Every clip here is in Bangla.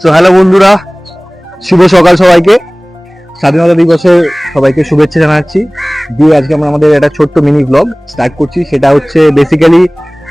সো হ্যালো বন্ধুরা। শুভ সকাল সবাইকে। স্বাধীনতা দিবসে সবাইকে শুভেচ্ছা জানাচ্ছি। দিয়ে আজকে আমরা আমাদের একটা ছোট্ট মিনি ব্লগ স্টার্ট করছি। সেটা হচ্ছে বেসিক্যালি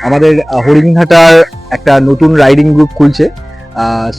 আমাদের হরিণঘাটার একটা নতুন রাইডিং গ্রুপ খুলছে।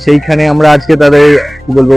সেইখানে আমরা আজকে তাদের, কি বলব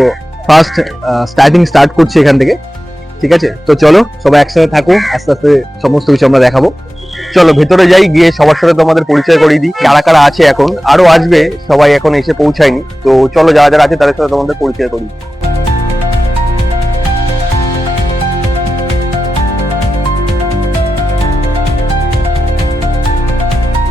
ফার্স্ট স্টার্টিং স্টার্ট করছি এখান থেকে। ঠিক আছে? তো চলো, সবাই একসাথে থাকো। আস্তে আস্তে সমস্ত কিছু আমরা দেখাবো। চলো ভেতরে যাই, গিয়ে সবার সাথে তোমাদের পরিচয় করিয়ে দিই। কারা কারা আছে এখন? আরও আসবে, সবাই এখন এসে পৌঁছায়নি। তো চলো যারা যারা আছে, তাদের সাথে তোমাদের পরিচয় করি।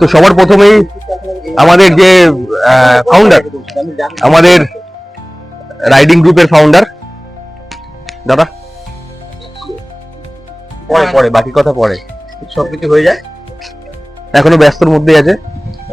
তো সবার প্রথমেই আমাদের যে ফাউন্ডার আমাদের রাইডিং গ্রুপের ফাউন্ডার দাদা? পরে পরে বাকি কথা পরে। সবকিছু হয়ে যায়। এখনও ব্যস্তর মধ্যে আছে।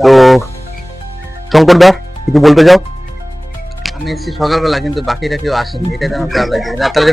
তো শঙ্কর দা কিছু বলতে চাও? আমি এসেছি সকালবেলা কিন্তু বাকিরা কেউ আসেনি। এটা আমার খারাপ লাগছে না তাহলে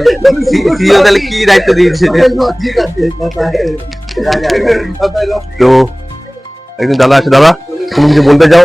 সিও তাহলে কি দায়িত্ব দিয়েছে? তো একজন দাদা আছে। দাদা তুমি কিছু বলতে চাও?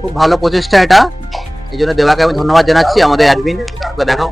খুব ভালো প্রচেষ্টা এটা। এই জন্য দেবাকে আমি ধন্যবাদ জানাচ্ছি আমাদের অ্যাডমিন দেখাও।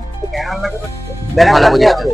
ভালো প্রচেষ্টা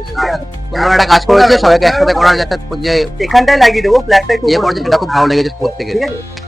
সুন্দর একটা কাজ করেছে সবাইকে একসাথে করার একটা যে এখানটায় লাগিয়ে দেবো ফ্ল্যাগটা ইয়ে করেছে সেটা খুব ভালো লেগেছে প্রত্যেকের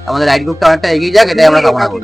আমাদের রাইড গ্রুপটা অনেকটা এগিয়ে যাক এটাই আমরা কামনা করি।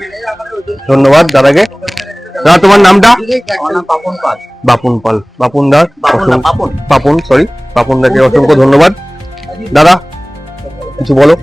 ধন্যবাদ দাদাকে। দাদা তোমার নামটা? নাম পাপন পাল। বাপুন পাল। বাপুন দা পাপন পাপন। পাপন। সরি পাপন দাকে অসংখ্য ধন্যবাদ। দাদা কিছু বলো?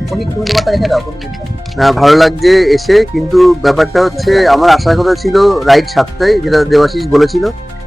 না ভালো লাগছে এসে কিন্তু ব্যাপারটা হচ্ছে আমার আসার কথা ছিল রাইট সাতটায় যেটা দেবাশিস বলেছিল।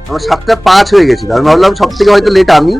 আমার সাতটা পাঁচ হয়ে গেছিল। আমি ভাবলাম সব থেকে হয়তো লেট আমি।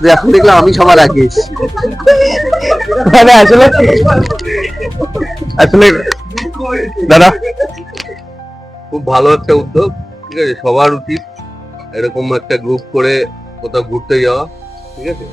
তো এখন দেখলাম আমি সবার আগে এসেছি। মানে আসলে আসলে দাদা? খুব ভালো একটা উদ্যোগ ঠিক আছে? সবার উচিত এরকম একটা গ্রুপ করে কোথাও ঘুরতে যাওয়া ঠিক আছে?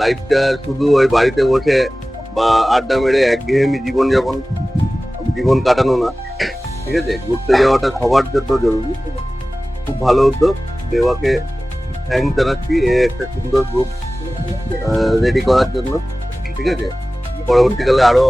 লাইফটা শুধু ওই বাড়িতে বসে বা আড্ডা মেরে একঘেয়েমি জীবন যাপন জীবন কাটানো না। ঠিক আছে? ঘুরতে যাওয়াটা সবার জন্য জরুরি। খুব ভালো উদ্যোগ দেওয়াকে থ্যাংক জানাচ্ছি। এ একটা সুন্দর গ্রুপ রেডি করার জন্য। ঠিক আছে? পরবর্তীকালে আরও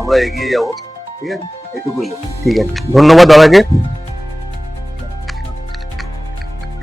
আমরা এগিয়ে যাব। ঠিক আছে? এটুকুই। ঠিক আছে। ধন্যবাদ দাদাকে।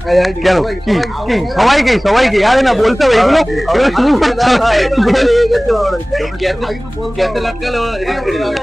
কেন? কি? কি? সবাইকে সবাইকে আরে না বলতে হবে এগুলো এগুলো শুরু করতে হবে।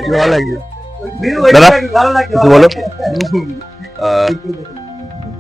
ভালো লাগছে দাদা কিছু বলো।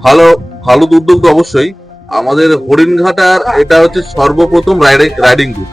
ভালো ভালো উদ্যোগ তো অবশ্যই। আমাদের হরিণঘাটার এটা হচ্ছে সর্বপ্রথম রাইডিং গ্রুপ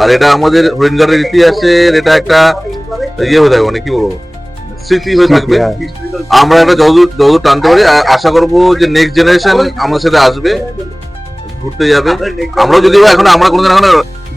আর এটা আমাদের হরিণঘাটের ইতিহাসের এটা একটা ইয়ে হয়ে থাকবে মানে কি বলব? স্মৃতি হয়ে থাকবে। আমরা এটা যতদূর যতদূর টানতে পারি আশা করব যে নেক্সট জেনারেশন আমাদের সাথে আসবে ঘুরতে যাবে। আমরা যদিও এখন আমরা কোনোদিন এখন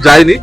যাইনি।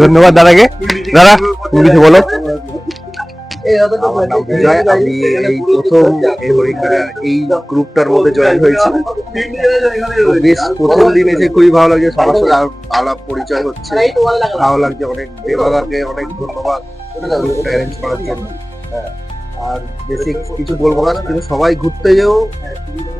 ধন্যবাদ দাদাকে। দাদা তুমি কিছু বলো। আমার নাম বিজয়। আমি এই প্রথম এই এই গ্রুপটার মধ্যে জয়েন হয়েছি বেশ প্রথম দিন এসে খুবই ভালো লাগছে সবার সাথে আলাপ- আলাপ পরিচয় হচ্ছে। ভালো লাগছে অনেক দেবাদাকে অনেক ধন্যবাদ। গ্রুপটা অ্যারেঞ্জ করার জন্য। হ্যাঁ, আর বেসিক কিছু বলব না কিন্তু সবাই ঘুরতে যেও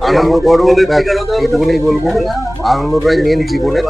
আনন্দ করো ব্যাস, এইটুকুনি বলব। আনন্দটাই মেন জীবনে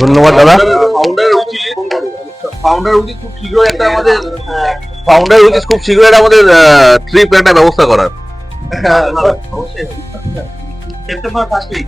ধন্যবাদ দাদা। ফাউন্ডার উচিত। ফাউন্ডার উচিত খুব শীঘ্রই একটা আমাদের ফাউন্ডার উচিত খুব শীঘ্রই একটা আমাদের ট্রিপ একটা ব্যবস্থা করার। September first week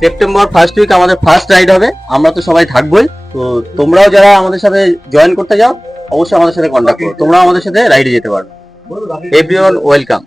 September first week আমাদের ফার্স্ট রাইড হবে। আমরা তো সবাই থাকবোই। তো তোমরাও যারা আমাদের সাথে জয়েন করতে যাও অবশ্যই আমাদের সাথে কন্ট্যাক্ট করো। তোমরাও আমাদের সাথে রাইডে যেতে পারবে এভরিওয়ান ওয়েলকাম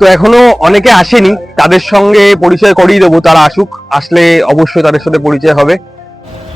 তো এখনও অনেকে আসেনি তাদের সঙ্গে পরিচয় করিয়ে দেবো তারা আসুক। আসলে অবশ্যই তাদের সাথে পরিচয় হবে।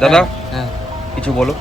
দাদা হ্যাঁ। কিছু বলো।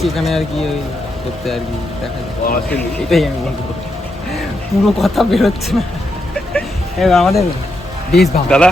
সেখানে আর কি ওই করতে আর কি দেখা এটাই আমি বলব। পুরো কথা বেরোচ্ছে না। আমাদের বেশ ভালো দাদা?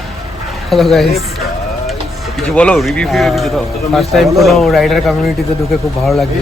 হ্যালো গাইস কিছু বলো? রিভিউ কিছু দাও। ফার্স্ট টাইম কোনো রাইডার কমিউনিটিতে ঢুকে খুব ভালো লাগছে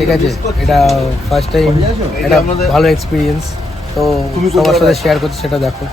ঠিক আছে? এটা ফার্স্ট টাইম এটা ভালো এক্সপিরিয়েন্স তো সবার সাথে শেয়ার করছে সেটা দেখো।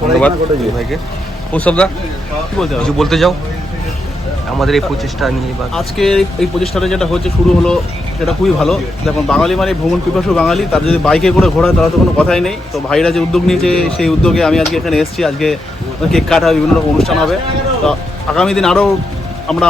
ধন্যবাদ। ভাইকে ও সবদা? কিছু বলতে চাও? আমাদের এই প্রচেষ্টা নিয়ে বা আজকে এই- প্রচেষ্টাটা যেটা হচ্ছে শুরু হলো সেটা খুবই ভালো। দেখুন বাঙালি মানে ভ্রমণ পিপাসু বাঙালি তার যদি বাইকে করে ঘোরা তাহলে তো কোনো কথাই নেই। তো ভাইরা যে উদ্যোগ নিয়েছে সেই উদ্যোগে আমি আজকে এখানে এসেছি। আজকে কেক কাটা বিভিন্ন রকম অনুষ্ঠান হবে। তো আগামী দিন আরও আমরা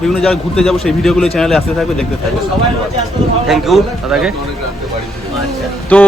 বিভিন্ন জায়গায় ঘুরতে যাব সেই ভিডিওগুলো চ্যানেলে আসতে থাকবে দেখতে থাকবে। থ্যাংক ইউ দাদাকে। তো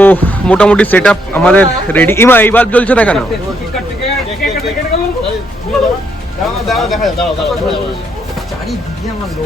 মোটামুটি সেট আমাদের রেডি ইমা এই বাল্ব জ্বলছে না কেন?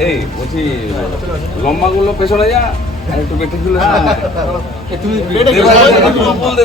এই বলছি লম্বা গুলো পেছনে যা একটু বেটে তুলে তুমি বল দে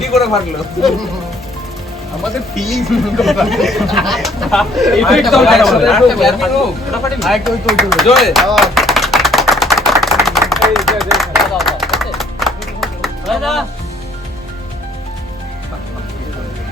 কি করে ফাটলো জোরে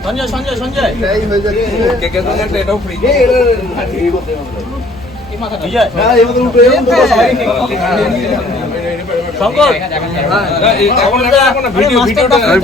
সঞ্জয় সঞ্জয় সঞ্জয় একটা এটাও ফ্রি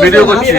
ভিডিও করছি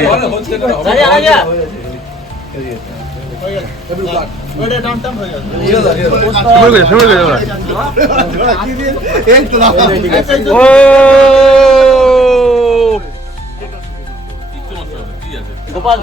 গোপাল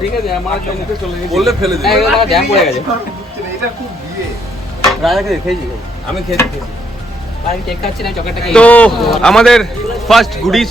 ঠিক আছে আমার চলে বললে ফেলে দিই খেয়েছি আমি খেয়েছি খেয়েছি। তো আমাদের first goodies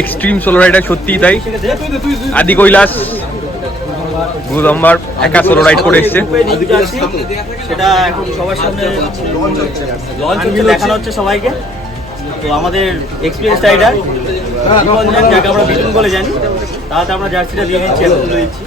extreme solo rider সত্যি তাই। আদি কৈলাস গুরুদম্বার একা সোলো রাইড করে এসছে। সেটা এখন সবার সামনে লঞ্চ হচ্ছে। লঞ্চ দেখানো হচ্ছে সবাইকে। তো আমাদের এক্সপিরিয়েন্স রাইডার যাকে আমরা বিষ্ণু বলে জানি তাতে আমরা জার্সিটা দিয়ে দিচ্ছি দিচ্ছি।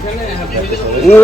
ও!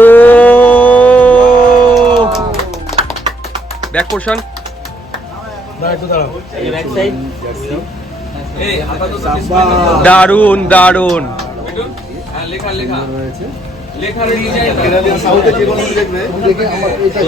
ব্যাক পোর্শন এই ব্যাক সাইড এই হাতা তো দারুণ দারুণ হ্যাঁ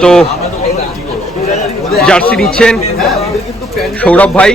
তো জার্সি দিচ্ছেন সৌরভ ভাই।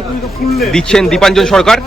দিচ্ছেন দীপাঞ্জন সরকার।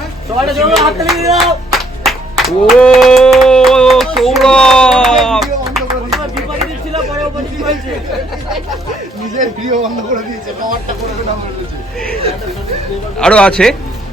আরও আছে,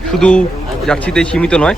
শুধু জার্সিতে সীমিত নয়।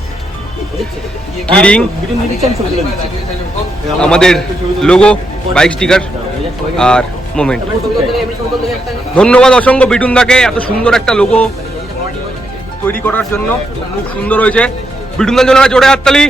কিরিং আমাদের লোগো বাইক স্টিকার আর মোমেন্ট ধন্যবাদ অসংখ্য বিটুন দাকে এত সুন্দর একটা লোগো তৈরি করার জন্য। খুব সুন্দর হয়েছে। বিটুনদার জন্য জোরে হাততালি।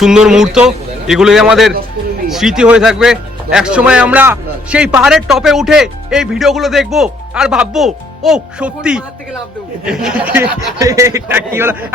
সুন্দর মুহূর্ত। এগুলোই আমাদের স্মৃতি হয়ে থাকবে। এক সময় আমরা সেই পাহাড়ের টপে উঠে এই ভিডিওগুলো দেখব আর ভাববো ও সত্যি।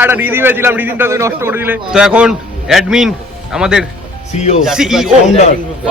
একটা রিদিম ছিলাম রিদিমটা তুমি নষ্ট করে দিলে। তো এখন অ্যাডমিন আমাদের সিইও। সিইও।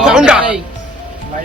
ফাউন্ডার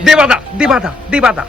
দেবাদা দেবাদা দেবাদা।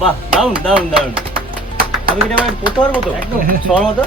বাহ দারুণ দারুণ দারুণ আমি কি এটা পড়তে পারব তো একদম। সবার মতো?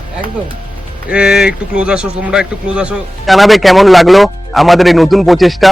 এ একটু ক্লোজ আসো তোমরা একটু ক্লোজ আসো। জানাবে কেমন লাগল আমাদের এই নতুন প্রচেষ্টা?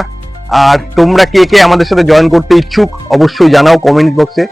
আর তোমরা কে কে আমাদের সাথে জয়েন করতে ইচ্ছুক অবশ্যই জানাও কমেন্ট বক্সে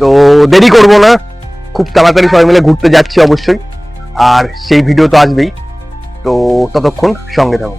তো দেরি করব না খুব তাড়াতাড়ি সবাই মিলে ঘুরতে যাচ্ছি অবশ্যই। আর সেই ভিডিও তো আসবেই। তো ততক্ষণ সঙ্গে থাকো।